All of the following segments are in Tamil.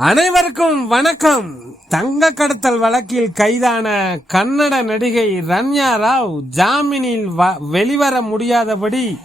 அனைவருக்கும் வணக்கம். தங்க கடத்தல் வழக்கில் கைதான கன்னட நடிகை ரன்யா ராவ் ஜாமீனில் வ- வெளிவர முடியாதபடி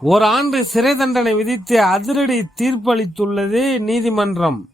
ஒரு ஆண்டு சிறை தண்டனை விதித்து அதிரடி தீர்ப்பளித்துள்ளது நீதிமன்றம்.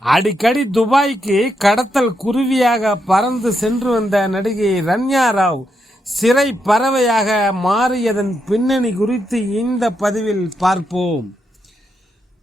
அடிக்கடி துபாய்க்கு கடத்தல் குருவியாக பறந்து சென்று வந்த நடிகை ரன்யா ராவ் சிறை பறவையாக மாறியதன் பின்னணி குறித்து இந்த பதிவில் பார்ப்போம்.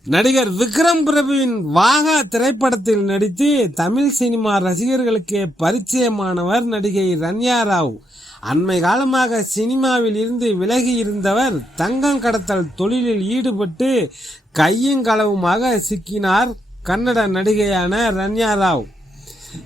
நடிகர் விக்ரம் பிரபுவின் வாகா திரைப்படத்தில் நடித்து தமிழ் சினிமா ரசிகர்களுக்கு பரிச்சயமானவர் நடிகை ரன்யா ராவ். அண்மை காலமாக சினிமாவில் இருந்து விலகி இருந்தவர் தங்கம் கடத்தல் தொழிலில் ஈடுபட்டு கையும் களவுமாக சிக்கினார் கன்னட நடிகையான ரன்யா ராவ்.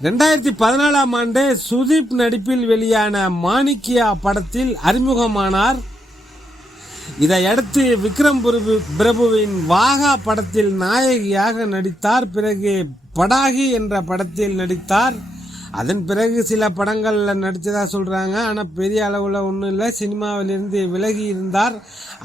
ரெண்டாயிரத்தி பதினாலாம் ஆண்டு சுதீப் நடிப்பில் வெளியான மாணிக்கியா படத்தில் அறிமுகமானார் இதையடுத்து விக்ரம் பிரபு பிரபுவின் வாகா படத்தில் நாயகியாக நடித்தார். பிறகு படாகி என்ற படத்தில் நடித்தார். அதன் பிறகு சில படங்களில் நடித்ததாக சொல்கிறாங்க ஆனால் பெரிய அளவில் ஒன்றும் இல்லை. சினிமாவிலிருந்து விலகி இருந்தார்.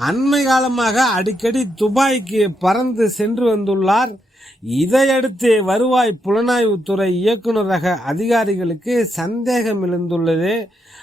அண்மை காலமாக அடிக்கடி துபாய்க்கு பறந்து சென்று வந்துள்ளார். இதையடுத்து வருவாய் புலனாய்வுத்துறை இயக்குநரக அதிகாரிகளுக்கு சந்தேகம் எழுந்துள்ளது.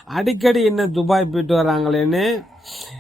அடிக்கடி என்ன துபாய் போயிட்டு வராங்களேன்னு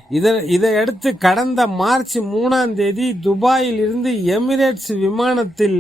இதை இதையடுத்து கடந்த மார்ச் மூணாம் தேதி துபாயில் இருந்து எமிரேட்ஸ் விமானத்தில்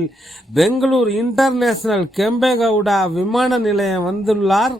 பெங்களூர் இன்டர்நேஷனல் கெம்பேகவுடா விமான நிலையம் வந்துள்ளார்.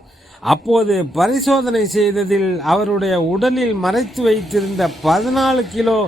அப்போது பரிசோதனை செய்ததில் அவருடைய உடலில் மறைத்து வைத்திருந்த பதினாலு கிலோ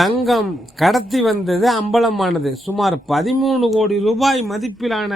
தங்கம் கடத்தி வந்தது. அம்பலமானது சுமார் பதிமூணு கோடி ரூபாய் மதிப்பிலான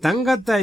தங்கத்தை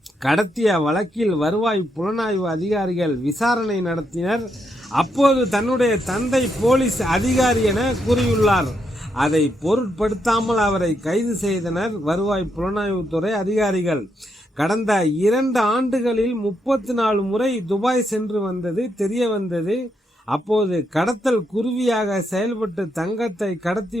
கடத்திய வழக்கில் வருவாய் புலனாய்வு அதிகாரிகள் விசாரணை நடத்தினர். அப்போது தன்னுடைய தந்தை போலீஸ் அதிகாரி என கூறியுள்ளார். அதை பொருட்படுத்தாமல் அவரை கைது செய்தனர் வருவாய் புலனாய்வுத்துறை அதிகாரிகள். கடந்த இரண்டு ஆண்டுகளில் முப்பத்தி நாலு முறை துபாய் சென்று வந்தது தெரிய வந்தது. அப்போது கடத்தல் குருவியாக செயல்பட்டு தங்கத்தை கடத்தி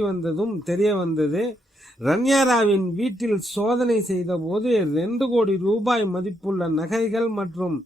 வந்ததும் தெரிய வந்தது. ரன்யாராவின் வீட்டில் சோதனை செய்தபோது ரெண்டு கோடி ரூபாய் மதிப்புள்ள நகைகள் மற்றும்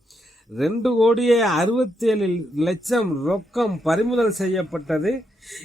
ரெண்டு கோடியே அறுபத்தி ஏழு லட்சம் ரொக்கம் பறிமுதல் செய்யப்பட்டது.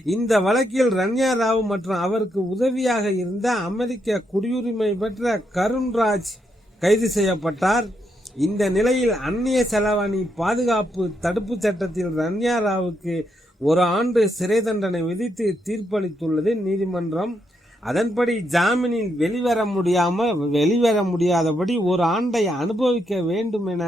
இந்த வழக்கில் ரன்யா ராவ் மற்றும் அவருக்கு உதவியாக இருந்த அமெரிக்க குடியுரிமை பெற்ற கருண்ராஜ் கைது செய்யப்பட்டார். இந்த நிலையில் அந்நிய செலவாணி பாதுகாப்பு தடுப்பு சட்டத்தில் ரன்யா ராவுக்கு ஒரு ஆண்டு சிறை தண்டனை விதித்து தீர்ப்பளித்துள்ளது நீதிமன்றம். அதன்படி ஜாமீனில் வெளிவர முடியாம வெளிவர முடியாதபடி ஒரு ஆண்டை அனுபவிக்க வேண்டும் என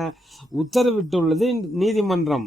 உத்தரவிட்டுள்ளது நீதிமன்றம்.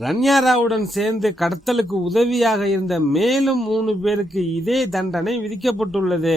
ரன்யாராவுடன் சேர்ந்து கடத்தலுக்கு உதவியாக இருந்த மேலும் மூணு பேருக்கு இதே தண்டனை விதிக்கப்பட்டுள்ளது.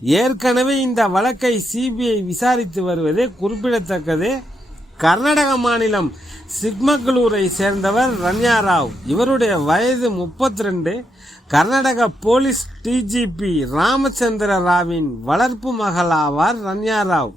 ஏற்கனவே இந்த வழக்கை சிபிஐ விசாரித்து வருவது குறிப்பிடத்தக்கது. கர்நாடக மாநிலம் சிக்மகளூரை சேர்ந்தவர் ரன்யா ராவ் இவருடைய வயது முப்பத்தி ரெண்டு கர்நாடக போலீஸ் டிஜிபி ராமச்சந்திர ராவின் வளர்ப்பு மகளாவார் ரன்யா ராவ்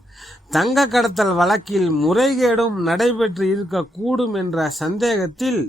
தங்க கடத்தல் வழக்கில் முறைகேடும் நடைபெற்று இருக்கக்கூடும் என்ற சந்தேகத்தில்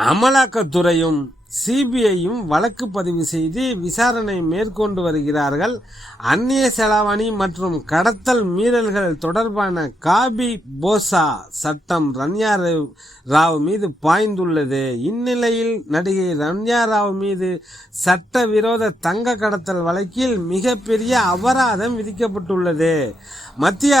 அமலாக்கத்துறையும் சிபிஐயும் வழக்கு பதிவு செய்து விசாரணை மேற்கொண்டு வருகிறார்கள். அந்நிய செலாவணி மற்றும் கடத்தல் மீறல்கள் தொடர்பான காபி போசா சட்டம் ரன்யா ராவ்- ராவ் மீது பாய்ந்துள்ளது. இந்நிலையில் நடிகை ரன்யா ராவ் மீது சட்டவிரோத தங்க கடத்தல் வழக்கில் மிகப்பெரிய அபராதம் விதிக்கப்பட்டுள்ளது. மத்திய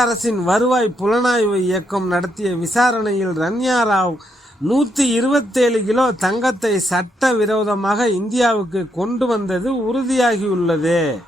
அரசின் வருவாய் புலனாய்வு இயக்கம் நடத்திய விசாரணையில் ரன்யா ராவ் நூத்தி இருபத்தேழு கிலோ தங்கத்தை சட்ட விரோதமாக இந்தியாவுக்கு கொண்டு வந்தது உறுதியாகியுள்ளது.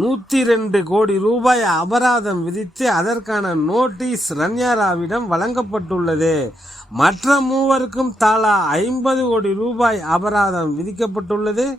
நூத்தி ரெண்டு கோடி ரூபாய் அபராதம் விதித்து அதற்கான நோட்டீஸ் ரன்யாராவிடம் வழங்கப்பட்டுள்ளது. மற்ற மூவருக்கும் தாலா ஐம்பது கோடி ரூபாய் அபராதம் விதிக்கப்பட்டுள்ளது.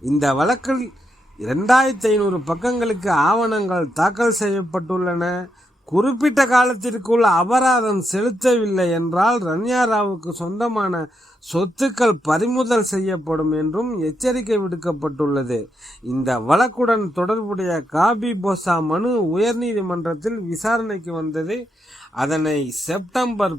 இந்த வழக்கில் இரண்டாயிரத்தி ஐநூறு பக்கங்களுக்கு ஆவணங்கள் தாக்கல் செய்யப்பட்டுள்ளன. குறிப்பிட்ட காலத்திற்குள் அபராதம் செலுத்தவில்லை என்றால் ரன்யாராவுக்கு சொந்தமான சொத்துக்கள் பறிமுதல் செய்யப்படும் என்றும் எச்சரிக்கை விடுக்கப்பட்டுள்ளது. இந்த வழக்குடன் தொடர்புடைய காபி போசா மனு உயர்நீதிமன்றத்தில் விசாரணைக்கு வந்தது. அதனை செப்டம்பர்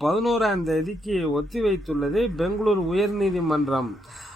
பதினோராம் தேதிக்கு ஒத்திவைத்துள்ளது பெங்களூர் உயர்நீதிமன்றம்.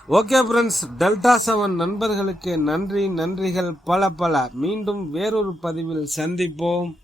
ஓகே ஃப்ரெண்ட்ஸ் டெல்டா செவன் நண்பர்களுக்கு நன்றி. நன்றிகள் பல பல. மீண்டும் வேறொரு பதிவில் சந்திப்போம்.